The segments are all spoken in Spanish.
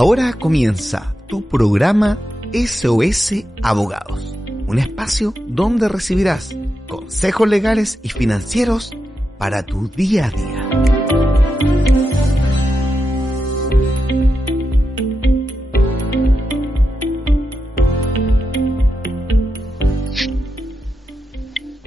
Ahora comienza tu programa SOS Abogados, un espacio donde recibirás consejos legales y financieros para tu día a día.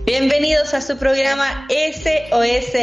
Bienvenidos a su programa SOS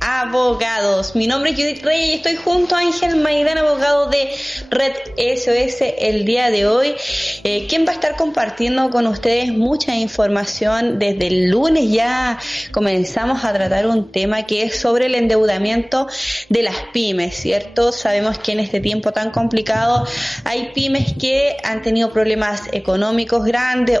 Abogados. Mi nombre es Judith Reyes y estoy junto a Ángel Maidana, abogado de Red SOS el día de hoy, eh, quien va a estar compartiendo con ustedes mucha información. Desde el lunes ya comenzamos a tratar un tema que es sobre el endeudamiento de las pymes, ¿cierto? Sabemos que en este tiempo tan complicado hay pymes que han tenido problemas económicos grandes,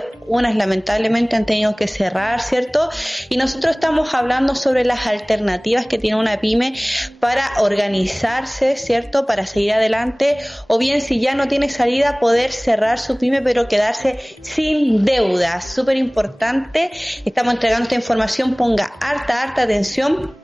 unas lamentablemente han tenido que cerrar, ¿cierto? Y nosotros estamos hablando sobre las alternativas que tiene una pyme para organizarse, ¿cierto? Para seguir adelante. O bien si ya no tiene salida, poder cerrar su pyme pero quedarse sin deudas. Súper importante. Estamos entregando esta información. Ponga harta, harta atención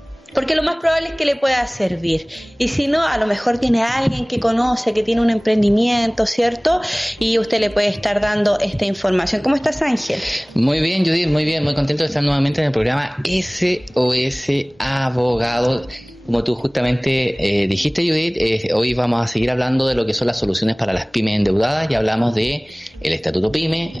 porque lo más probable es que le pueda servir. Y si no, a lo mejor tiene alguien que conoce, que tiene un emprendimiento, ¿cierto? Y usted le puede estar dando esta información. ¿Cómo estás, Ángel? Muy bien, Judith, muy bien, muy contento de estar nuevamente en el programa SOS Abogado. Como tú justamente eh, dijiste, Judith, eh, hoy vamos a seguir hablando de lo que son las soluciones para las pymes endeudadas. Ya hablamos de el estatuto pyme,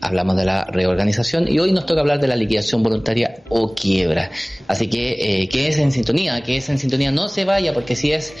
hablamos de la reorganización y hoy nos toca hablar de la liquidación voluntaria o quiebra. Así que eh, que es en sintonía, que es en sintonía, no se vaya porque si es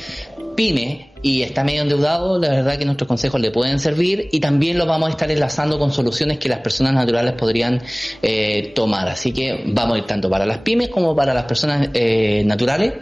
pyme y está medio endeudado, la verdad que nuestros consejos le pueden servir y también lo vamos a estar enlazando con soluciones que las personas naturales podrían eh, tomar. Así que vamos a ir tanto para las pymes como para las personas eh, naturales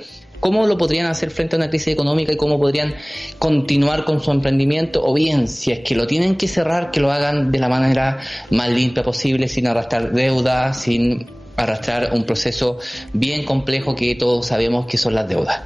cómo lo podrían hacer frente a una crisis económica y cómo podrían continuar con su emprendimiento o bien si es que lo tienen que cerrar que lo hagan de la manera más limpia posible sin arrastrar deudas sin arrastrar un proceso bien complejo que todos sabemos que son las deudas.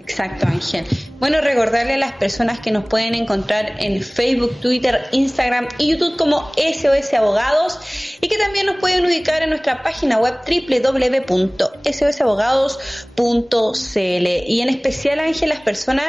Exacto, Ángel. Bueno, recordarle a las personas que nos pueden encontrar en Facebook, Twitter, Instagram y YouTube como SOS Abogados y que también nos pueden ubicar en nuestra página web www.sosabogados.cl. Y en especial, Ángel, las personas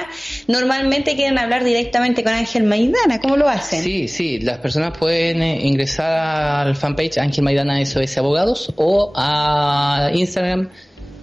normalmente quieren hablar directamente con Ángel Maidana. ¿Cómo lo hacen? Sí, sí, las personas pueden ingresar al fanpage Ángel Maidana SOS Abogados o a Instagram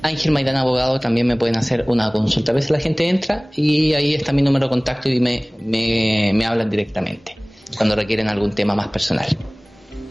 Ángel Maidana Abogado también me pueden hacer una consulta. A veces la gente entra y ahí está mi número de contacto y me, me hablan directamente cuando requieren algún tema más personal.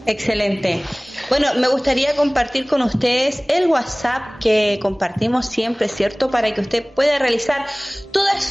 Excelente. Bueno, me gustaría compartir con ustedes el WhatsApp que compartimos siempre, ¿cierto? Para que usted pueda realizar todas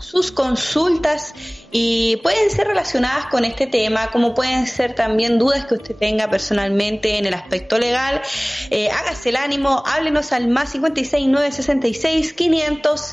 sus consultas y pueden ser relacionadas con este tema, como pueden ser también dudas que usted tenga personalmente en el aspecto legal. Eh, hágase el ánimo, háblenos al más 56 966 500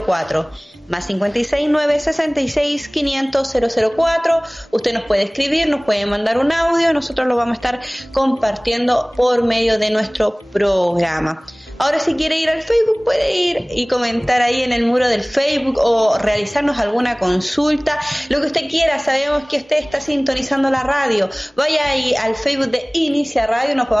004. Más 56 966 500 004. Usted nos puede escribir, nos puede mandar un audio, nosotros lo vamos a estar compartiendo por medio de nuestro programa. Ahora si quiere ir al Facebook puede ir y comentar ahí en el muro del Facebook o realizarnos alguna consulta, lo que usted quiera. Sabemos que usted está sintonizando la radio. Vaya ahí al Facebook de Inicia Radio, nos va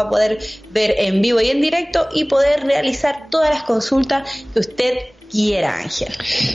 a poder ver en vivo y en directo y poder realizar todas las consultas que usted quiera, Ángel.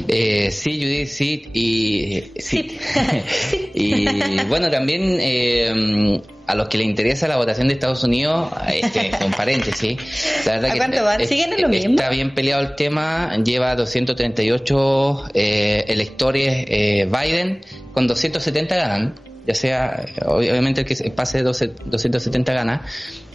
Eh, sí, Judith, sí, y sí. y bueno, también eh, a los que les interesa la votación de Estados Unidos, este, con paréntesis, la verdad que ¿Siguen en lo mismo? está bien peleado el tema, lleva 238 eh, electores eh, Biden, con 270 ganan, ya sea, obviamente el que pase 12, 270 gana,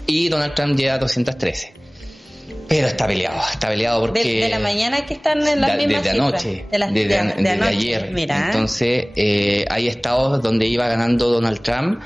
y Donald Trump lleva 213. Pero está peleado, está peleado porque... De, la mañana que están en las mismas Desde anoche, desde, ayer. Entonces, eh, hay estados donde iba ganando Donald Trump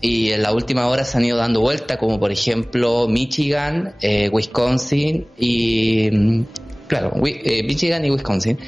y en la última hora se han ido dando vuelta, como por ejemplo Michigan, eh, Wisconsin y... Mm, claro, eh, Michigan y Wisconsin.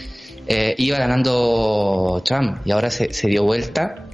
Eh, iba ganando Trump y ahora se, se dio vuelta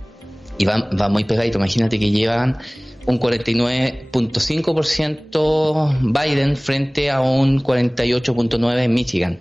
y va, va muy pegadito. Imagínate que llevan un 49.5% Biden frente a un 48.9% en Michigan.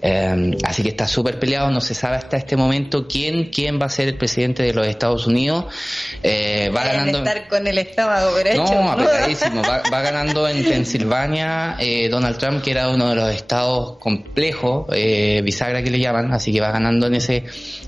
Eh, así que está súper peleado, no se sabe hasta este momento quién quién va a ser el presidente de los Estados Unidos. Eh, va ganando. estar con el estómago No, apretadísimo. va, va, ganando en Pensilvania eh, Donald Trump, que era uno de los estados complejos, eh, bisagra que le llaman, así que va ganando en ese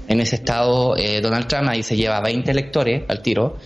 en ese estado eh, Donald Trump. Ahí se lleva 20 electores al tiro.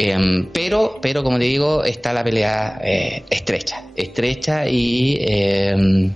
Em, pero, pero como te digo, está la pelea eh, estrecha, estrecha y em,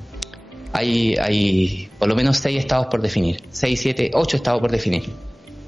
hay, hay por lo menos seis estados por definir, seis, siete, ocho estados por definir.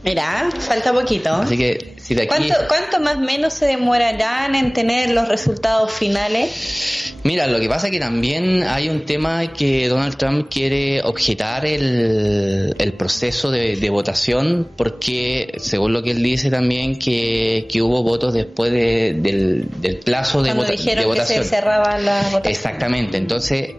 Mira, falta poquito. Así que si de aquí... ¿Cuánto, ¿Cuánto más o menos se demorarán en tener los resultados finales? Mira, lo que pasa es que también hay un tema que Donald Trump quiere objetar el, el proceso de, de, votación porque, según lo que él dice también, que, que hubo votos después de, del, del, plazo de, vota, dijeron de votación. Que se cerraba la votación. Exactamente, entonces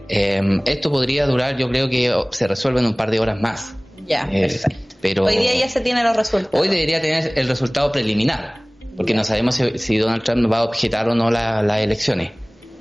eh, esto podría durar, yo creo que se resuelve en un par de horas más. Ya, eh, perfecto. Pero hoy día ya se tienen los resultados. Hoy debería tener el resultado preliminar, porque no sabemos si, si, Donald Trump va a objetar o no las la elecciones.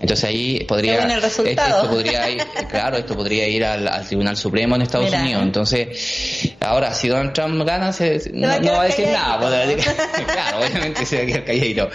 Entonces ahí podría, el resultado. esto podría ir, claro, esto podría ir al, al Tribunal Supremo en Estados. Unidos. Entonces, ahora si Donald Trump gana, se, se no, va no, va a decir nada. Claro, obviamente se va a quedar calladito.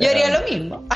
Yo haría lo mismo.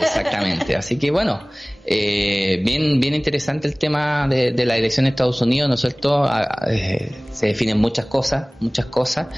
Exactamente. Así que bueno, eh, bien, bien interesante el tema de, de, la elección de Estados Unidos, ¿no es cierto? Eh, se definen muchas cosas, muchas cosas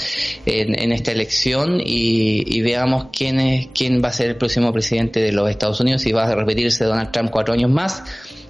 en, en esta elección y, y, veamos quién es, quién va a ser el próximo presidente de los Estados Unidos, si va a repetirse Donald Trump cuatro años más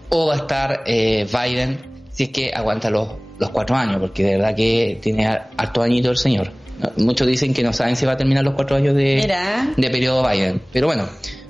o va a estar eh, Biden si es que aguanta los, los cuatro años, porque de verdad que tiene harto añito el señor. Muchos dicen que no saben si va a terminar los cuatro años de, de periodo Biden, pero bueno,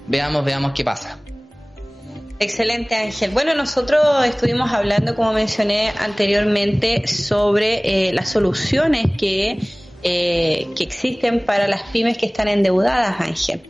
veamos, veamos qué pasa. Excelente, Ángel. Bueno, nosotros estuvimos hablando, como mencioné anteriormente, sobre eh, las soluciones que, eh, que existen para las pymes que están endeudadas, Ángel.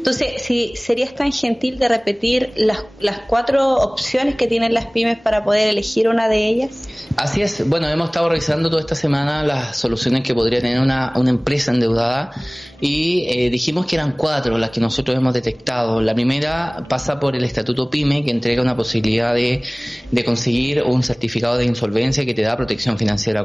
Entonces, si serías tan gentil de repetir las, las cuatro opciones que tienen las pymes para poder elegir una de ellas. Así es. Bueno, hemos estado revisando toda esta semana las soluciones que podría tener una, una empresa endeudada y eh, dijimos que eran cuatro las que nosotros hemos detectado. La primera pasa por el Estatuto PYME, que entrega una posibilidad de, de conseguir un certificado de insolvencia que te da protección financiera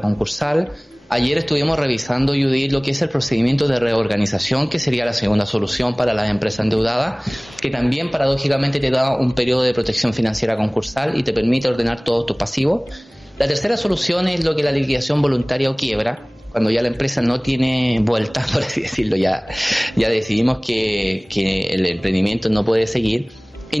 concursal. Ayer estuvimos revisando, Judith, lo que es el procedimiento de reorganización, que sería la segunda solución para las empresas endeudadas, que también paradójicamente te da un periodo de protección financiera concursal y te permite ordenar todos tus pasivos. La tercera solución es lo que la liquidación voluntaria o quiebra, cuando ya la empresa no tiene vuelta, por así decirlo, ya, ya decidimos que, que el emprendimiento no puede seguir y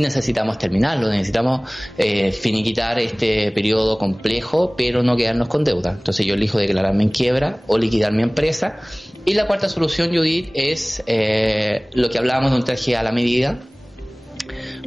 necesitamos terminarlo, necesitamos eh, finiquitar este periodo complejo, pero no quedarnos con deuda. Entonces yo elijo declararme en quiebra o liquidar mi empresa. Y la cuarta solución, Judith, es eh, lo que hablábamos de un traje a la medida,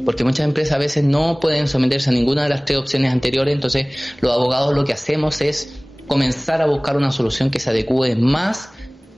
porque muchas empresas a veces no pueden someterse a ninguna de las tres opciones anteriores, entonces los abogados lo que hacemos es comenzar a buscar una solución que se adecue más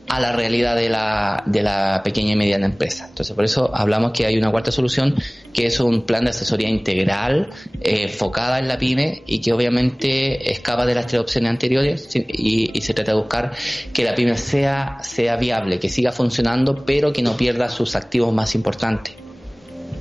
a la realidad de la, de la pequeña y mediana empresa. Entonces, por eso hablamos que hay una cuarta solución, que es un plan de asesoría integral, eh, enfocada en la pyme y que obviamente escapa de las tres opciones anteriores y, y, se trata de buscar que la pyme sea, sea viable, que siga funcionando, pero que no pierda sus activos más importantes.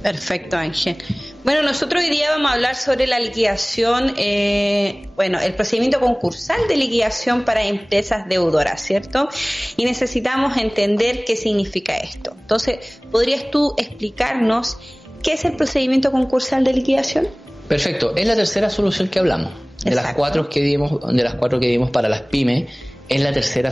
Perfecto, Ángel. Bueno, nosotros hoy día vamos a hablar sobre la liquidación, eh, bueno, el procedimiento concursal de liquidación para empresas deudoras, ¿cierto? Y necesitamos entender qué significa esto. Entonces, ¿podrías tú explicarnos qué es el procedimiento concursal de liquidación? Perfecto, es la tercera solución que hablamos. De Exacto. las cuatro que dimos, de las cuatro que dimos para las pymes, es la tercera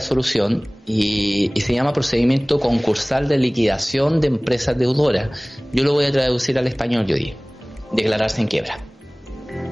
solución y, y, se llama procedimiento concursal de liquidación de empresas deudoras. Yo lo voy a traducir al español, yo digo. Declararse en quiebra.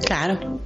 Claro.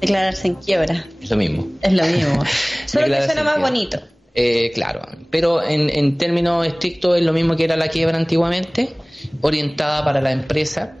Declararse en quiebra. Es lo mismo. Es lo mismo. Solo que suena más bonito. Eh, claro, pero en, en términos estrictos es lo mismo que era la quiebra antiguamente, orientada para la empresa.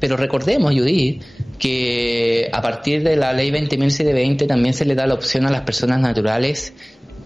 Pero recordemos, Judith, que a partir de la ley 20.720 también se le da la opción a las personas naturales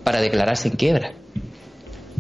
para declararse en quiebra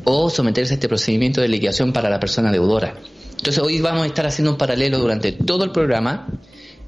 o someterse a este procedimiento de liquidación para la persona deudora. Entonces hoy vamos a estar haciendo un paralelo durante todo el programa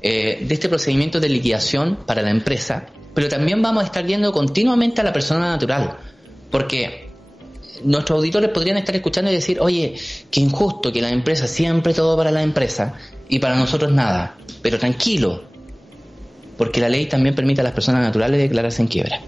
eh, de este procedimiento de liquidación para la empresa, pero también vamos a estar viendo continuamente a la persona natural, porque nuestros auditores podrían estar escuchando y decir, oye, qué injusto que la empresa siempre todo para la empresa y para nosotros nada. Pero tranquilo, porque la ley también permite a las personas naturales declararse en quiebra.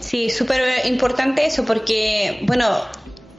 Sí, súper importante eso, porque, bueno,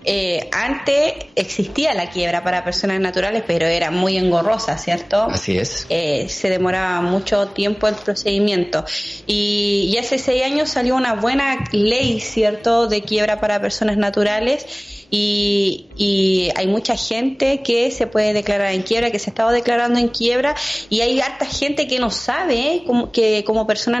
eh, antes existía la quiebra para personas naturales, pero era muy engorrosa, ¿cierto? Así es. Eh, se demoraba mucho tiempo el procedimiento. Y, y, hace seis años salió una buena ley, ¿cierto?, de quiebra para personas naturales. Y, y, hay mucha gente que se puede declarar en quiebra, que se ha estado declarando en quiebra, y hay harta gente que no sabe cómo, que como persona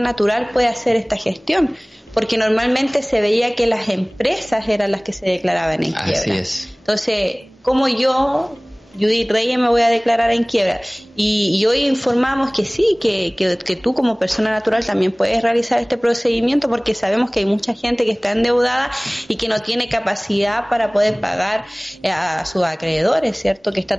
natural puede hacer esta gestión porque normalmente se veía que las empresas eran las que se declaraban en quiebra. Así es. Entonces, como yo Judith Reyes me voy a declarar en quiebra. Y, hoy informamos que sí, que, que, tú como persona natural también puedes realizar este procedimiento porque sabemos que hay mucha gente que está endeudada y que no tiene capacidad para poder pagar eh, a sus acreedores, ¿cierto? Que está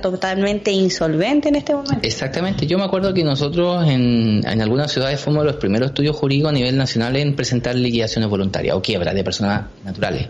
totalmente insolvente en este momento. Exactamente. Yo me acuerdo que nosotros en, en algunas ciudades fuimos los primeros estudios jurídicos a nivel nacional en presentar liquidaciones voluntarias o quiebras de personas naturales.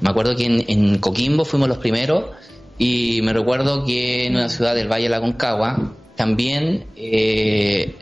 Me acuerdo que en Coquimbo fuimos los primeros y me recuerdo que en una ciudad del Valle de la Concagua también eh,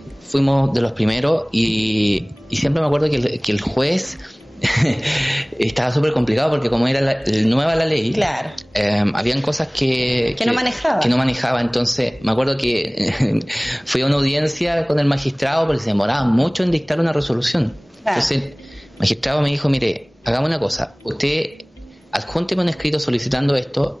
fuimos de los primeros y, siempre me acuerdo que el, que el juez estaba súper complicado porque como era la, nueva la ley, claro. eh, habían cosas que, que, no manejaba. Que no manejaba. Entonces, me acuerdo que fui a una audiencia con el magistrado porque se demoraba mucho en dictar una resolución. Claro. Entonces, el magistrado me dijo, mire, hagamos una cosa, usted adjúnteme un escrito solicitando esto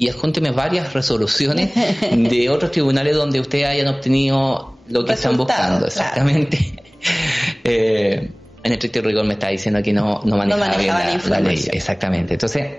y adjúnteme varias resoluciones de otros tribunales donde ustedes hayan obtenido lo que están buscando. Exactamente. eh, en estricto rigor me está diciendo que no, no manejaba, no manejaba bien la, la, ley. Exactamente. Entonces,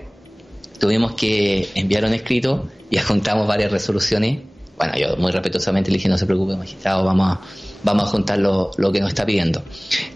tuvimos que enviar un escrito y adjuntamos varias resoluciones. Bueno, yo muy respetuosamente le dije, no se preocupe, magistrado, vamos a, vamos a juntar lo, lo que nos está pidiendo.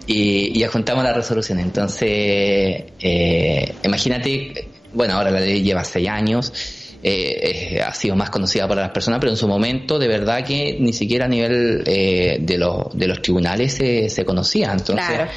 Y, y adjuntamos la resolución. Entonces, eh, imagínate, bueno, ahora la ley lleva seis años, eh, ha sido más conocida para las personas, pero en su momento de verdad que ni siquiera a nivel eh, de, los, de los tribunales se, se conocía. Entonces, Claro.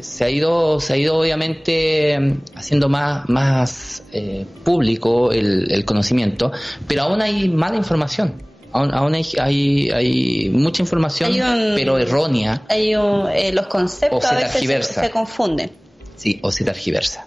se ha ido, se ha ido obviamente mm, haciendo más, más eh, público el, el conocimiento, pero aún hay mala información. Aún, hay, hay, hay mucha información, Hay un- pero errónea, Hay un- eh, los conceptos a se veces se, confunden. sí, o se tergiversa.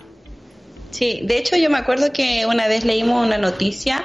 Sí, de hecho yo me acuerdo que una vez leímos una noticia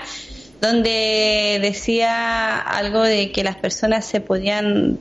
donde decía algo de que las personas se podían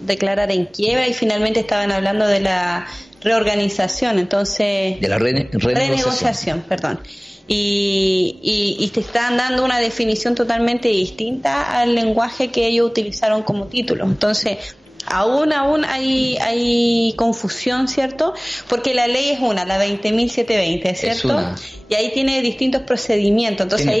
declarar en quiebra y finalmente estaban hablando de la reorganización, entonces De la rene- renegociación. renegociación, perdón. Y, y, y te están dando una definición totalmente distinta al lenguaje que ellos utilizaron como título. Entonces, aún, aún hay, hay confusión, ¿cierto? Porque la ley es una, la 20.720, ¿cierto? una. Y ahí tiene distintos procedimientos. Entonces, Tiene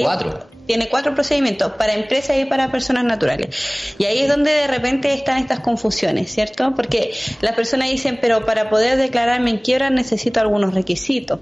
ahí cuatro. tiene cuatro procedimientos para empresas y para personas naturales. Y ahí es donde de repente están estas confusiones, ¿cierto? Porque las personas dicen, pero para poder declararme en quiebra necesito algunos requisitos.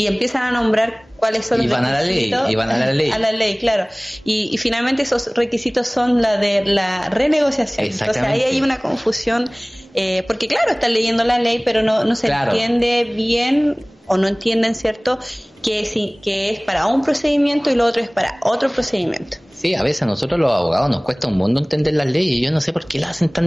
Y empiezan a nombrar cuáles son Y los van a la ley, requisitos. y van a la ley. A la ley, claro. Y, y finalmente esos requisitos son la de la renegociación. Entonces ahí hay una confusión. eh, porque claro, están leyendo la ley, pero no, no se Claro. entiende bien o no entienden, ¿cierto? Que, sí, que es para un procedimiento y lo otro es para otro procedimiento. Sí, a veces a nosotros los abogados nos cuesta un mundo entender las leyes. Yo no sé por qué las hacen tan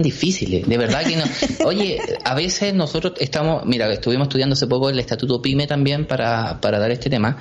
difíciles. De verdad que no. Oye, a veces nosotros estamos, mira, estuvimos estudiando hace poco el estatuto PYME también para, para dar este tema.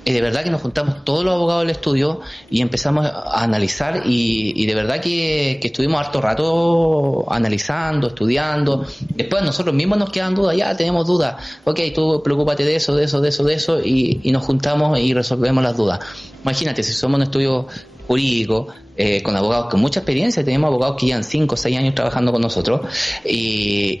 Y de verdad que nos juntamos todos los abogados del estudio y empezamos a analizar y, y de verdad que, que estuvimos harto rato analizando, estudiando. Después nosotros mismos nos quedan dudas, ya tenemos dudas. Ok, tú preocúpate de eso, de eso, de eso, de eso y, y nos juntamos y resolvemos las dudas. Imagínate, si somos un estudio jurídico, eh, con abogados con mucha experiencia, tenemos abogados que llevan 5 o 6 años trabajando con nosotros y,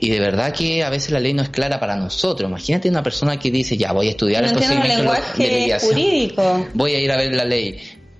y de verdad que a veces la ley no es clara para nosotros. Imagínate una persona que dice, ya voy a estudiar No el procedimiento de jurídico. Voy a ir a ver la ley.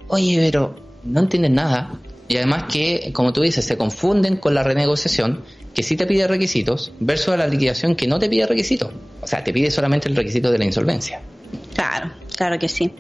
Oye, pero no entienden nada. Y además que, como tú dices, se confunden con la renegociación, que sí te pide requisitos, versus la liquidación que no te pide requisitos. O sea, te pide solamente el requisito de la insolvencia. Claro, claro que sí.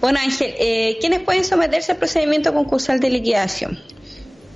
Bueno, Ángel, eh, ¿quiénes pueden someterse al procedimiento concursal de liquidación?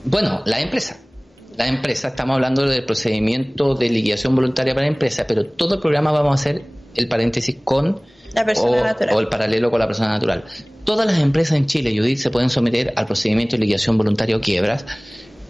Bueno, la empresa. La empresa, estamos hablando del procedimiento de liquidación voluntaria para la empresa, pero todo el programa vamos a hacer el paréntesis con La persona o, natural. o el paralelo con la persona natural. Todas las empresas en Chile, Judith, se pueden someter al procedimiento de liquidación voluntaria o quiebras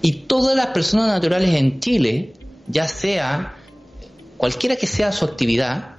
y todas las personas naturales en Chile ya sea cualquiera que sea su actividad,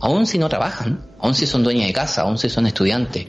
aun si no trabajan, aun si son dueñas de casa, aun si son estudiantes,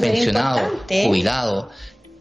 pensionados, jubilados,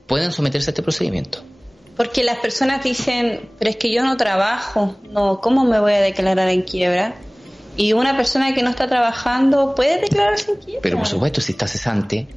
pueden someterse a este procedimiento. Porque las personas dicen, pero es que yo no trabajo, no, ¿cómo me voy a declarar en quiebra? Y una persona que no está trabajando puede declararse en quiebra. Pero por supuesto, si está cesante,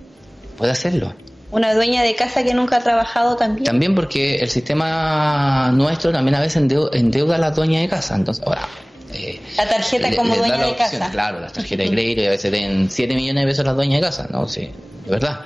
puede hacerlo. Una dueña de casa que nunca ha trabajado también. También porque el sistema nuestro también a veces endeuda a las dueñas de casa. Entonces, ahora, eh, la tarjeta como dueña de casa. Claro, la tarjeta de crédito y a veces den 7 millones de pesos las dueñas de casa, ¿no? Sí, de verdad.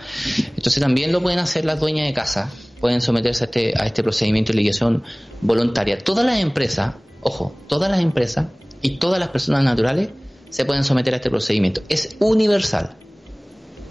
Entonces también lo pueden hacer las dueñas de casa, pueden someterse a este, a este procedimiento de liquidación voluntaria. Todas las empresas, ojo, todas las empresas y todas las personas naturales se pueden someter a este procedimiento. Es universal.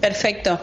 Perfecto.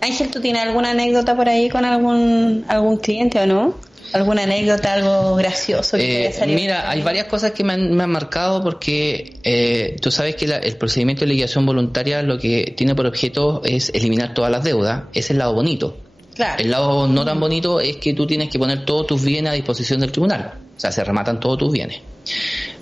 Ángel, ¿tú tienes alguna anécdota por ahí con algún, algún cliente o no? ¿Alguna anécdota, algo gracioso que eh, Mira, hay varias cosas que me han, marcado porque eh, tú sabes que el procedimiento de liquidación voluntaria lo que tiene por objeto es eliminar todas las deudas. Ese es el lado bonito. Claro. El lado no tan bonito es que tú tienes que poner todos tus bienes a disposición del tribunal. O sea, se rematan todos tus bienes.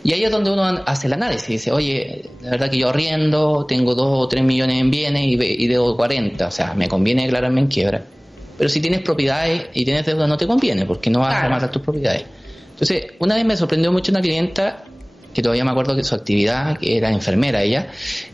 Y ahí es donde uno hace el análisis. Dice, oye, la verdad que yo arriendo, tengo 2 o 3 millones en bienes y, y debo 40. O sea, me conviene declararme en quiebra. Pero si tienes propiedades y tienes deuda, no te conviene porque no vas a rematar tus propiedades. Entonces, una vez me sorprendió mucho una clienta que todavía me acuerdo que su actividad, que era enfermera ella,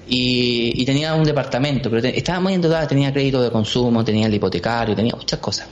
y, tenía un departamento, pero estaba muy endeudada, tenía crédito de consumo, tenía el hipotecario, tenía muchas cosas.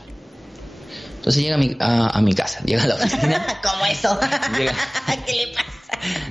Entonces llega a mi, a, mi casa, llega a la oficina. ¿Cómo eso? ¿Qué le pasa?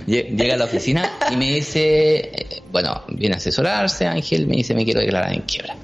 Llega a la oficina y me dice, eh, bueno, viene a asesorarse, Ángel, me dice, me quiero declarar en quiebra.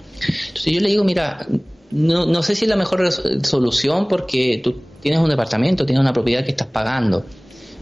Entonces yo le digo, mira, no, no sé si es la mejor solución porque tú tienes un departamento, tienes una propiedad que estás pagando.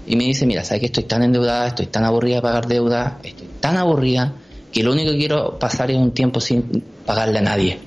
Y me dice, mira, sabes que estoy tan endeudada, estoy tan aburrida de pagar deuda, estoy tan aburrida que lo único que quiero pasar es un tiempo sin pagarle a nadie.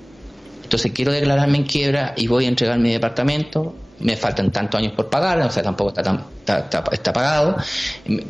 Entonces quiero declararme en quiebra y voy a entregar mi departamento. Me faltan tantos años por pagar, o sea, tampoco está, tan, está, pagado.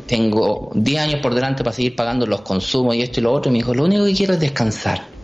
Tengo 10 años por delante para seguir pagando los consumos y esto y lo otro. Y me dijo, lo único que quiero es descansar.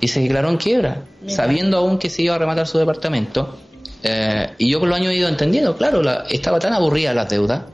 Y se declaró en quiebra, sabiendo aún que se iba a rematar su departamento. Eh, y yo por lo años he ido entendiendo, claro, estaba tan aburrida la deuda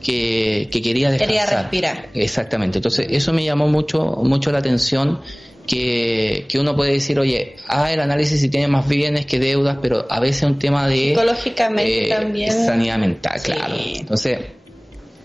que, quería descansar. Quería respirar. Exactamente. Entonces, eso me llamó mucho, mucho la atención que, uno puede decir, oye, ah, el análisis si tiene más bienes que deudas, pero a veces es un tema de... Psicológicamente eh, también. Sanidad mental, claro. Entonces,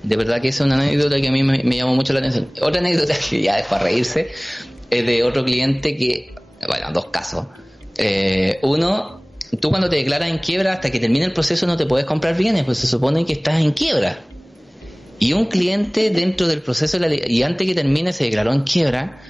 de verdad que es una anécdota que a mí me, llamó mucho la atención. Otra anécdota que ya dejó a reírse es de otro cliente que, bueno, dos casos. Eh, uno, tú cuando te declaras en quiebra, hasta que termine el proceso no te puedes comprar bienes, pues se supone que estás en quiebra. Y un cliente dentro del proceso y antes que termine se declaró en quiebra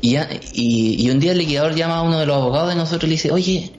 y, y, un día el liquidador llama a uno de los abogados de nosotros y le dice, oye,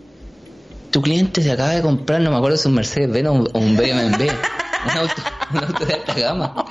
tu cliente se acaba de comprar, no me acuerdo si un Mercedes Benz o un, BMW, un auto, un auto de alta gama.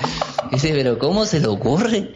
dice, pero ¿cómo se le ocurre?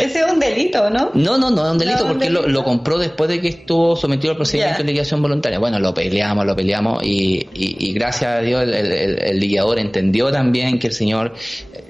Ese es un delito, ¿no? No, no, no es un delito porque Lo, compró después de que estuvo sometido al procedimiento de liquidación voluntaria. Bueno, lo peleamos, lo peleamos y, y, gracias a Dios el, el, liquidador entendió también que el señor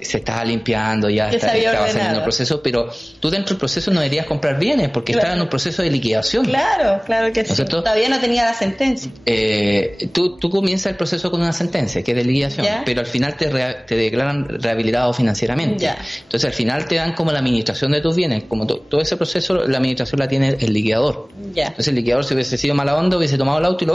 se estaba limpiando, ya estaba saliendo el proceso, pero tú dentro del proceso no deberías comprar bienes porque estaba en un proceso de liquidación. Claro, claro que sí. Todavía no tenía la sentencia. Eh, tú, tú comienzas el proceso con una sentencia que es de liquidación, pero al final te, te declaran rehabilitado financieramente. Entonces al final te dan como la administración de tus bienes, como todo ese proceso la administración la tiene el liquidador. Entonces el liquidador si hubiese sido mala onda hubiese tomado el auto y lo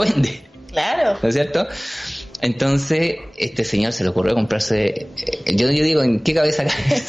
vende. Claro. ¿No es cierto? Entonces, este señor se le ocurrió comprarse. Eh, yo, digo, ¿en qué cabeza cae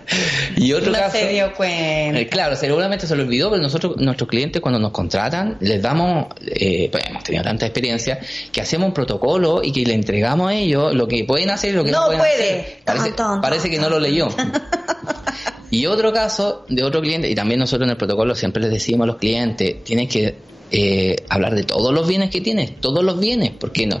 y otro no caso. se dio cuenta. Eh, claro, seguramente se lo olvidó, pero nosotros, nuestros clientes, cuando nos contratan, les damos. Eh, pues hemos tenido tanta experiencia que hacemos un protocolo y que le entregamos a ellos lo que pueden hacer y lo que no, pueden puede. Hacer. Parece, que no lo leyó. y otro caso de otro cliente, y también nosotros en el protocolo siempre les decimos a los clientes: tienes que eh, hablar de todos los bienes que tienes, todos los bienes, porque no,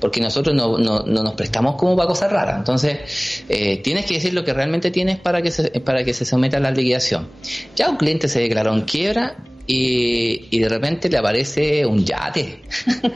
porque nosotros no, no, nos prestamos como para cosas raras. Entonces, eh, tienes que decir lo que realmente tienes para que se, para que se someta a la liquidación. Ya un cliente se declaró en quiebra y, y de repente le aparece un yate.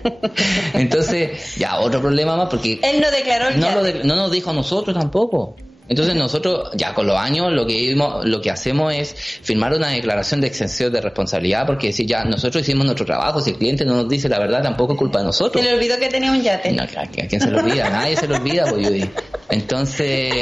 Entonces, ya otro problema más porque él no declaró no, no nos dijo a nosotros tampoco. Entonces nosotros ya con los años lo que lo que hacemos es firmar una declaración de exención de responsabilidad porque si ya nosotros hicimos nuestro trabajo, si el cliente no nos dice la verdad tampoco es culpa de nosotros. Se le olvidó que tenía un yate. No, ¿a quién se le olvida? Nadie se le olvida, pues. Entonces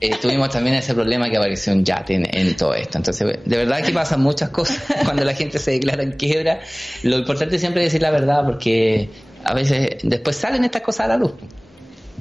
eh, tuvimos también ese problema que apareció un yate en, todo esto. Entonces de verdad que pasan muchas cosas cuando la gente se declara en quiebra. Lo importante siempre es decir la verdad porque a veces después salen estas cosas a la luz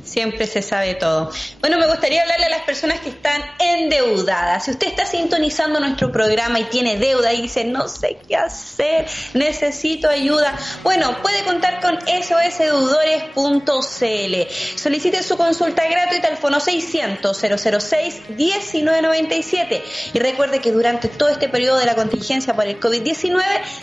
siempre se sabe todo. Bueno, me gustaría hablarle a las personas que están endeudadas. Si usted está sintonizando nuestro programa y tiene deuda y dice, no sé qué hacer, necesito ayuda, bueno, puede contar con sosdeudores.cl. Solicite su consulta gratuita al fono 600 006 1997 y recuerde que durante todo este periodo de la contingencia por el COVID-19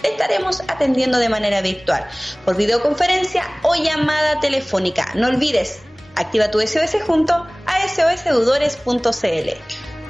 estaremos atendiendo de manera virtual, por videoconferencia o llamada telefónica. No olvides Activa tu SOS junto a sosdeudores.cl.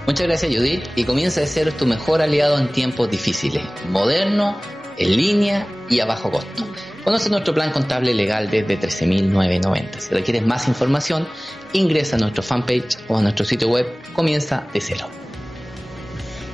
Muchas gracias Judith y comienza a ser tu mejor aliado en tiempos difíciles, moderno, en línea y a bajo costo. Conoce nuestro plan contable legal desde 13.990. Si requieres más información, ingresa a nuestro fanpage o a nuestro sitio web Comienza de cero.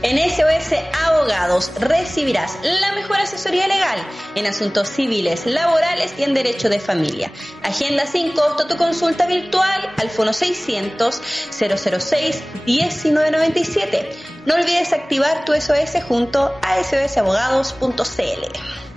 En SOS Abogados recibirás la mejor asesoría legal en asuntos civiles, laborales y en derecho de familia. Agenda sin costo tu consulta virtual al fono 600 006 1997. No olvides activar tu SOS junto a sosabogados.cl.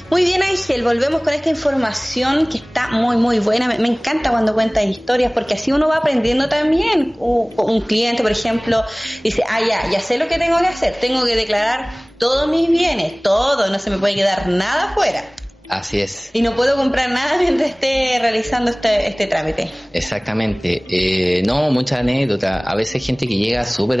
Muy bien, Ángel, volvemos con esta información que está muy, muy buena. Me, encanta cuando cuentas historias porque así uno va aprendiendo también. Un, cliente, por ejemplo, dice, ah, ya, ya sé lo que tengo que hacer. Tengo que declarar todos mis bienes, todo, no se me puede quedar nada fuera. Así es. Y no puedo comprar nada mientras esté realizando este, este trámite. Exactamente. Eh, no, mucha anécdota. A veces gente que llega súper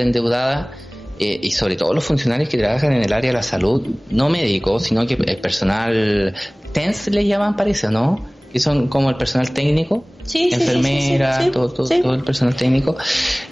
endeudada eh, y sobre todo los funcionarios que trabajan en el área de la salud, no médicos, sino que el personal TENS les llaman, parece, ¿no? Que son como el personal técnico, sí, enfermeras, todo, todo, el personal técnico,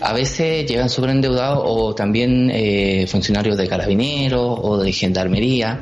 a veces llegan súper endeudados o también eh, funcionarios de carabineros o de gendarmería,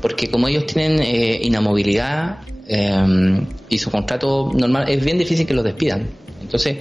porque como ellos tienen eh, inamovilidad em, y su contrato normal, es bien difícil que los despidan. Entonces,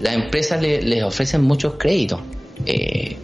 las empresas les ofrecen muchos créditos. Eh,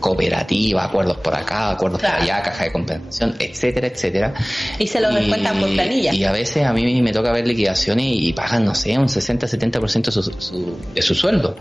cooperativa, acuerdos por acá, acuerdos por allá, caja de compensación, etcétera, etcétera. Y se lo descuentan por planilla. Y a veces a mí me toca ver liquidaciones y, pagan, no sé, un 60-70% de su, de su sueldo.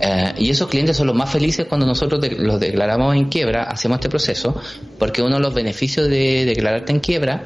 Eh, y esos clientes son los más felices cuando nosotros los declaramos en quiebra, hacemos este proceso, porque uno de los beneficios de declararte en quiebra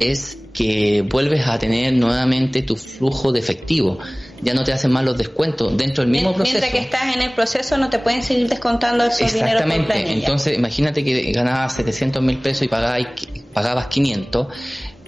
es que vuelves a tener nuevamente tu flujo de efectivo ya no te hacen más los descuentos dentro del mismo proceso. Mientras que estás en el proceso no te pueden seguir descontando esos dineros Exactamente, entonces imagínate que ganabas 700 mil pesos y pagabas, pagabas 500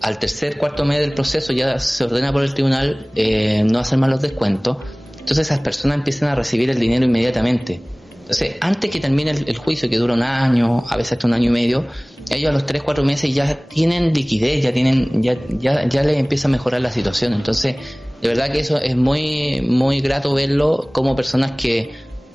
al tercer, cuarto mes del proceso ya se ordena por el tribunal eh, no hacer más los descuentos, entonces esas personas empiezan a recibir el dinero inmediatamente. Entonces, antes que termine el, juicio, que dura un año, a veces hasta un año y medio, ellos a los tres, cuatro meses ya tienen liquidez, ya tienen, ya, ya, ya les empieza a mejorar la situación. Entonces, de verdad que eso es muy, muy grato verlo como personas que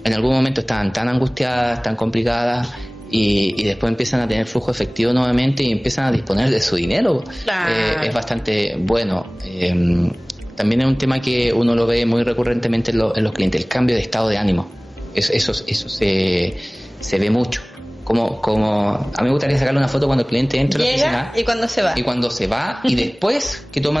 en algún momento estaban tan angustiadas, tan complicadas, y, después empiezan a tener flujo efectivo nuevamente y empiezan a disponer de su dinero. Eh, es bastante bueno. Eh, también es un tema que uno lo ve muy recurrentemente en, en los clientes, el cambio de estado de ánimo. Eso, eso, eso se, se ve mucho como, como a mí me gustaría sacarle una foto cuando el cliente entra a la oficina y cuando se va. y cuando se va y después que toma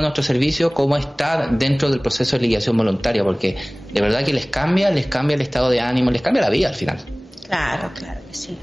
nuestro servicio cómo está dentro del proceso de liquidación voluntaria porque de verdad que les cambia les cambia el estado de ánimo les cambia la vida al final claro claro que sí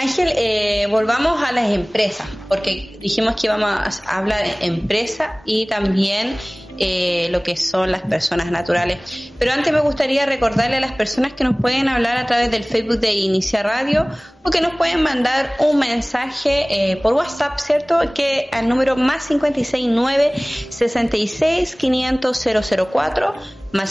Ángel, eh, volvamos a las empresas, porque dijimos que íbamos a hablar de empresa y también eh, lo que son las personas naturales. Pero antes me gustaría recordarle a las personas que nos pueden hablar a través del Facebook de Inicia Radio o que nos pueden mandar un mensaje eh, por WhatsApp, ¿cierto? Que al número más 569 66 500 004 más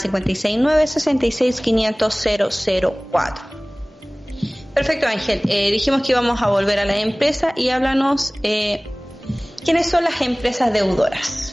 569 66 500 004. Perfecto, Ángel. Eh, dijimos que íbamos a volver a la empresa y háblanos, eh, ¿quiénes son las empresas deudoras?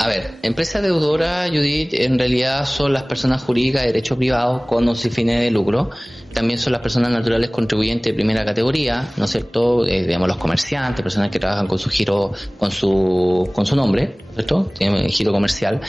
A ver, empresa deudora, Judith, en realidad son las personas jurídicas de derecho privado con o sin fines de lucro. También son las personas naturales contribuyentes de primera categoría, ¿no es cierto? Eh, digamos, los comerciantes, personas que trabajan con su giro, con su, con su nombre, ¿cierto? Tiene un giro comercial.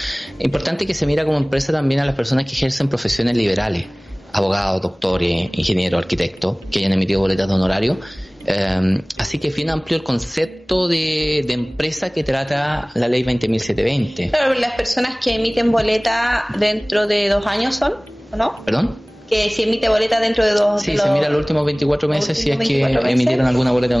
Importante que se mira como empresa también a las personas que ejercen profesiones liberales, abogados, doctores, ingenieros, arquitectos, que hayan emitido boletas de honorario. Eh, así que es bien amplio el concepto de, de empresa que trata la ley 20.720. Pero las personas que emiten boleta dentro de dos años son, ¿o no? ¿Perdón? Que si emite boleta dentro de dos Sí, de se mira los últimos 24 meses si es que 24 meses. emitieron alguna boleta de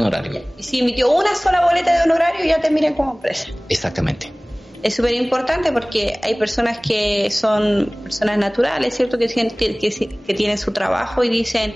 honorario. Y si emitió una sola boleta de honorario, ya te miran como empresa. Exactamente. Es súper importante porque hay personas que son personas naturales, ¿cierto? Que tienen, que, que- tienen su trabajo y dicen,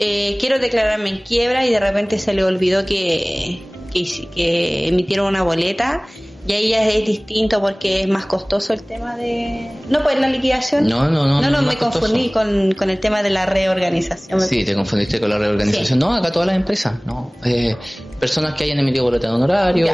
eh, quiero declararme en quiebra y de repente se le olvidó que, que, emitieron una boleta y ahí ya es distinto porque es más costoso el tema de... No, pues la liquidación. No, no, no, No, no me confundí con, con el tema de la reorganización. Sí, te confundiste con la reorganización. No, acá todas las empresas, no. Eh, personas que hayan emitido boleta de honorario,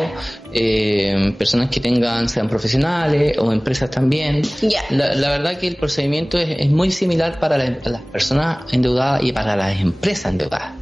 eh, personas que tengan, sean profesionales o empresas también. La, la verdad que el procedimiento es, es muy similar para la- las personas endeudadas y para las empresas endeudadas.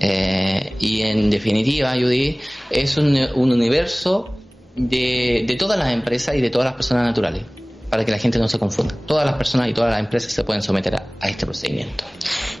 Eh, y en definitiva, Judy, es un, un universo de, de todas las empresas y de todas las personas naturales, para que la gente no se confunda. Todas las personas y todas las empresas se pueden someter a- a este procedimiento.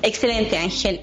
Excelente, Ángel.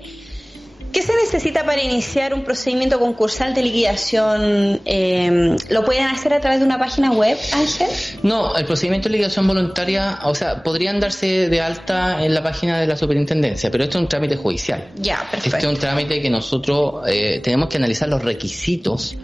¿Qué se necesita para iniciar un procedimiento concursal de liquidación? Eh, ¿Lo pueden hacer a través de una página web, Ángel? No, el procedimiento de liquidación voluntaria, o sea, podrían darse de alta en la página de la superintendencia, pero esto es un trámite judicial. Ya, Este es perfecto. un trámite que nosotros eh, tenemos que analizar los requisitos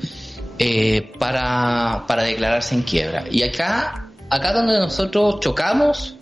eh, para, para declararse en quiebra. Y acá, acá donde nosotros chocamos,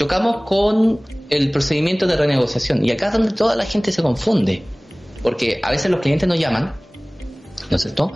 chocamos con el procedimiento de renegociación. Y acá es donde toda la gente se confunde. Porque a veces los clientes nos llaman, ¿no es cierto?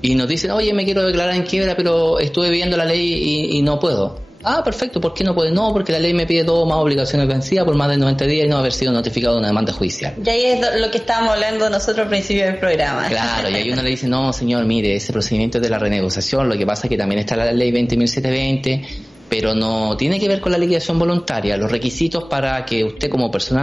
Y nos dicen, oye, me quiero declarar en quiebra, pero estuve viendo la ley y, y no puedo. Ah, perfecto, ¿por qué no puedes? No, porque la ley me pide todo más obligaciones vencidas por más de 90 días y no haber sido notificado de una demanda judicial. Y ahí es lo que estábamos hablando nosotros al principio del programa. Claro, y ahí uno le dice, no, señor, mire, ese procedimiento es de la renegociación, lo que pasa es que también está la ley 20.720, pero no tiene que ver con la liquidación voluntaria. Los requisitos para que usted como persona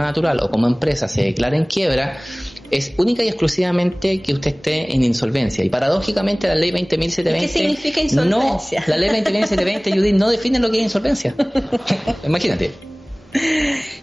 natural o como empresa se declare en quiebra es única y exclusivamente que usted esté en insolvencia. Y paradójicamente la ley 20.720... ¿Qué significa insolvencia? No, la ley 20.720, Judith, no define lo que es insolvencia. Imagínate.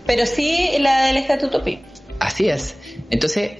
Pero sí la del Estatuto PIB. Así es. Entonces,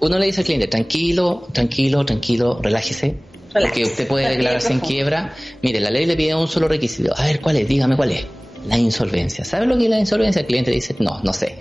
uno le dice al cliente, tranquilo, tranquilo, tranquilo, relájese. Porque Relájese. usted puede declararse en quiebra. Mire, la ley le pide un solo requisito. A ver, ¿cuál es? Dígame cuál es. La insolvencia. ¿Sabe lo que es la insolvencia? El cliente dice, no, no sé.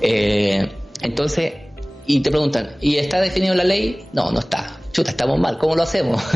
Eh, entonces, y te preguntan, ¿y está definido la ley? No, no está. Chuta, estamos mal, ¿cómo lo hacemos?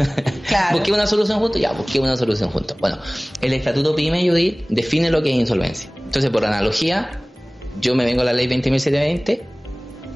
Claro. busqué una solución juntos, ya, busqué una solución juntos. Bueno, el Estatuto PYME, Judith, define lo que es insolvencia. Entonces, por analogía, yo me vengo a la ley 20.720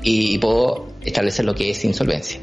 y puedo establecer lo que es insolvencia.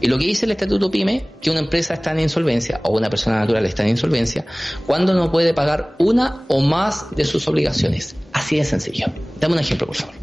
Y lo que dice el Estatuto PYME, que una empresa está en insolvencia o una persona natural está en insolvencia cuando no puede pagar una o más de sus obligaciones. Así de sencillo. Dame un ejemplo, por favor.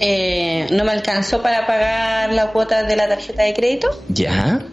Eh, no me alcanzó para pagar la cuota de la tarjeta de crédito Ya,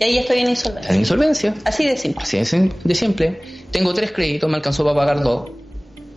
y ahí estoy en está en insolvencia. insolvencia. Así de simple. Así de, sim- de simple. Tengo tres créditos, me alcanzó para pagar dos.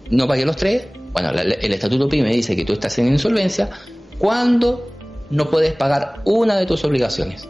No pagué los tres. Bueno, la- el Estatuto PYME dice que tú estás en insolvencia cuando no puedes pagar una de tus obligaciones.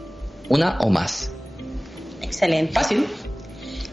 Una o más. Excelente. Fácil.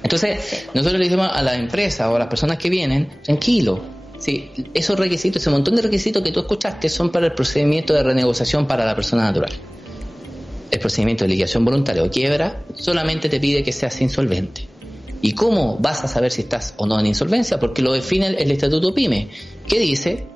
Entonces, nosotros le decimos a las empresas o a las personas que vienen, tranquilo. Sí, esos requisitos, ese montón de requisitos que tú escuchaste son para el procedimiento de renegociación para la persona natural. El procedimiento de liquidación voluntaria o quiebra solamente te pide que seas insolvente. ¿Y cómo vas a saber si estás o no en insolvencia? Porque lo define el, el Estatuto PYME, que dice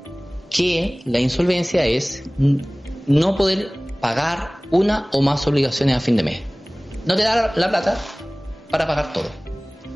que la insolvencia es no poder pagar una o más obligaciones a fin de mes. No te da la- la plata para pagar todo.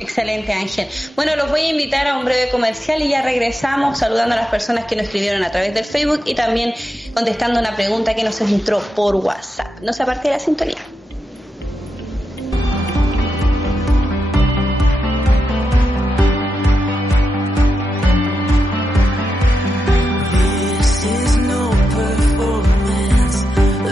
Excelente, Ángel. Bueno, los voy a invitar a un breve comercial y ya regresamos saludando a las personas que nos escribieron a través del Facebook y también contestando una pregunta que nos entró por WhatsApp. No se aparte de la sintonía.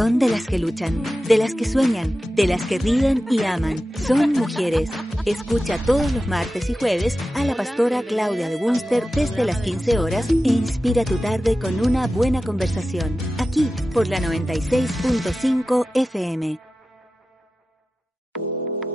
Son de las que luchan, de las que sueñan, de las que ríen y aman. Son mujeres. Escucha todos los martes y jueves a la pastora Claudia de Bunster desde las 15 horas e inspira tu tarde con una buena conversación. Aquí, por la 96.5 FM.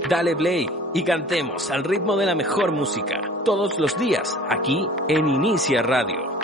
Dale play y cantemos al ritmo de la mejor música todos los días aquí en Inicia Radio.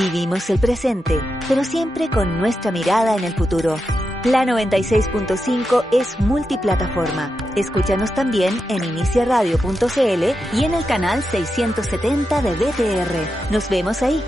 Vivimos el presente, pero siempre con nuestra mirada en el futuro. La 96.5 es multiplataforma. Escúchanos también en iniciaradio.cl y en el canal 670 de BTR. Nos vemos ahí.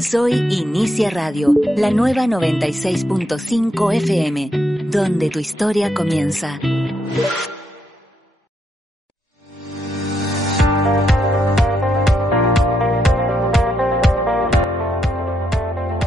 Soy Inicia Radio, la nueva 96.5 FM, donde tu historia comienza.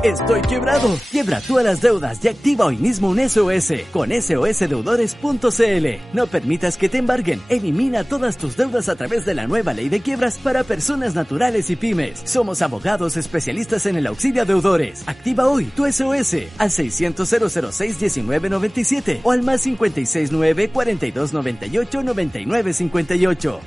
Estoy quebrado. Quiebra todas las deudas y activa hoy mismo un SOS con sosdeudores.cl. No permitas que te embarguen. Elimina todas tus deudas a través de la nueva ley de quiebras para personas naturales y pymes. Somos abogados especialistas en el auxilio a deudores. Activa hoy tu SOS al 600 006 1997 o al más 569 4298 9958.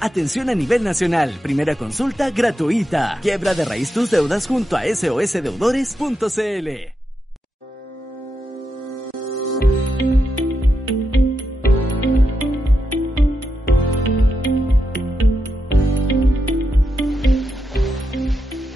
Atención a nivel nacional. Primera consulta gratuita. Quiebra de raíz tus deudas junto a sosdeudores.cl.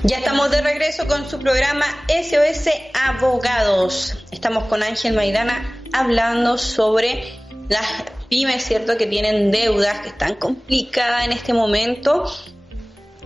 Ya estamos de regreso con su programa SOS Abogados. Estamos con Ángel Maidana hablando sobre las pymes, ¿cierto? Que tienen deudas, que están complicadas en este momento.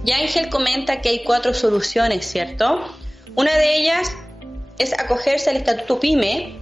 Y Ángel comenta que hay cuatro soluciones, ¿cierto? Una de ellas es acogerse al Estatuto PYME,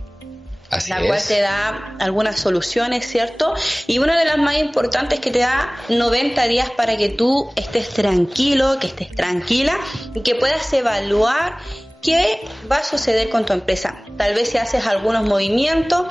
Así la es. cual te da algunas soluciones, ¿cierto? Y una de las más importantes que te da 90 días para que tú estés tranquilo, que estés tranquila y que puedas evaluar qué va a suceder con tu empresa. Tal vez si haces algunos movimientos,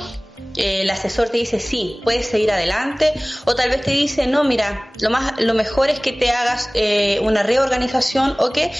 eh, el asesor te dice sí, puedes seguir adelante, o tal vez te dice no, mira, lo más, lo mejor es que te hagas eh, una reorganización o que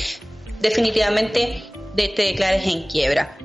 definitivamente de- te declares en quiebra.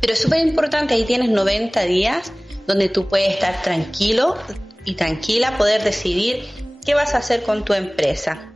Pero es súper importante, ahí tienes 90 días donde tú puedes estar tranquilo y tranquila, poder decidir qué vas a hacer con tu empresa.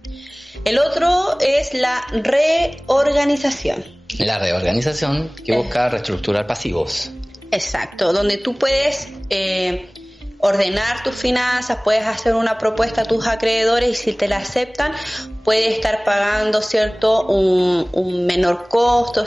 El otro es la reorganización. La reorganización que busca reestructurar pasivos. Exacto, donde tú puedes eh, ordenar tus finanzas, puedes hacer una propuesta a tus acreedores y si te la aceptan, puedes estar pagando, ¿cierto?, un, un menor costo.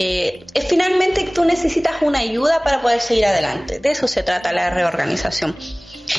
Eh, es finalmente tú necesitas una ayuda para poder seguir adelante. De eso se trata la reorganización.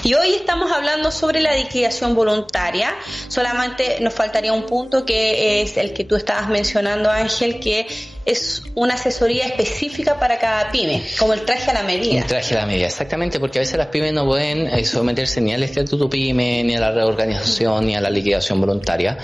Y hoy estamos hablando sobre la liquidación voluntaria. Solamente nos faltaría un punto que es el que tú estabas mencionando, Ángel, que es una asesoría específica para cada pyme, como el traje a la medida. Un traje a la medida, exactamente, porque a veces las pymes no pueden eh, someterse ni al estatuto pyme, ni a la reorganización, ni a la liquidación voluntaria.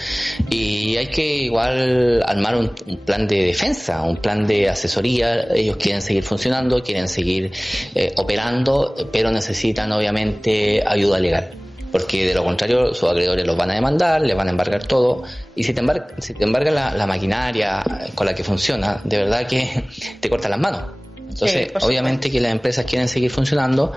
Y hay que igual armar un, un plan de defensa, un plan de asesoría. Ellos quieren seguir funcionando, quieren seguir eh, operando, pero necesitan obviamente ayuda legal porque de lo contrario sus acreedores los van a demandar, les van a embargar todo, y si te embarga, si te embarga la, la maquinaria con la que funciona, de verdad que te corta las manos. Entonces, Sí, obviamente que las empresas quieren seguir funcionando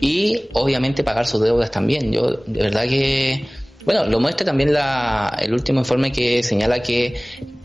y obviamente pagar sus deudas también. Yo, de verdad que, bueno, lo muestra también la, el último informe que señala que,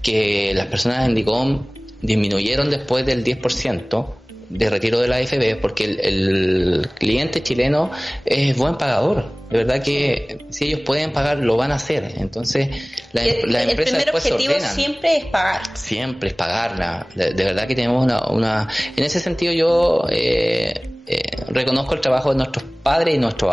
que las personas en DICOM disminuyeron después del 10% de retiro de la AFB porque el, el cliente chileno es buen pagador. De verdad que si ellos pueden pagar, lo van a hacer. Entonces, la, el, la el empresa primer después se objetivo ordenan siempre es pagar. siempre es pagarla. De, de verdad que tenemos una, una... En ese sentido yo eh, eh, reconozco el trabajo de nuestros padres y nuestros